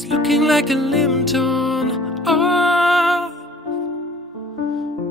It's looking like a limb torn off,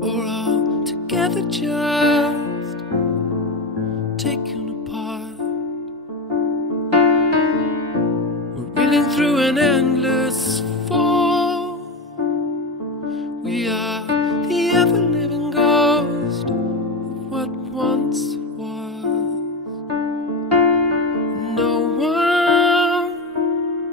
or all together just taken apart. We're reeling through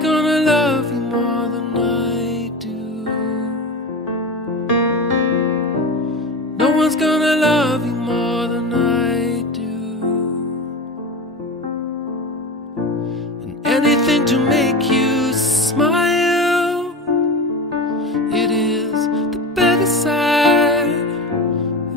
gonna love you more than I do. No one's gonna love you more than I do. And anything to make you smile. It is the better side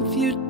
of you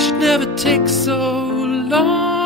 should never take so long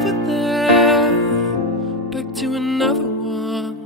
over there, back to another one.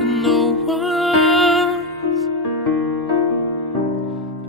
And no one's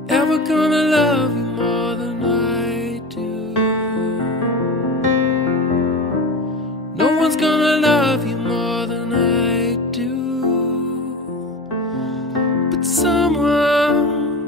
ever gonna love you more than I do. No one's gonna love you more than I do. But someone,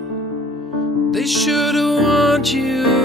they should have warned you.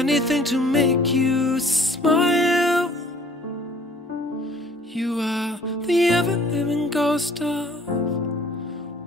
Anything to make you smile. You are the ever living ghost of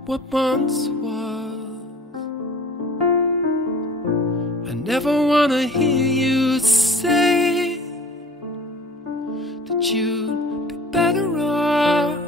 what once was. I never wanna hear you say that you'd be better off.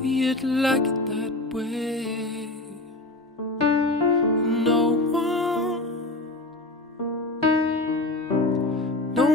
You'd like it that way.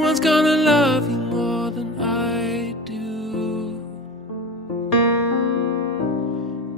one's gonna love you more than I do.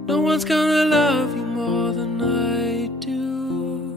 No one's gonna love you more than I do.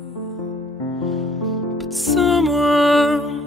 But someone,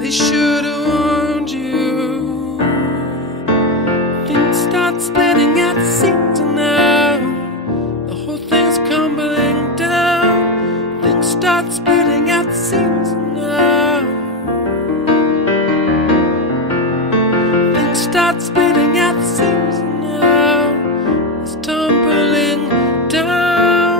they should.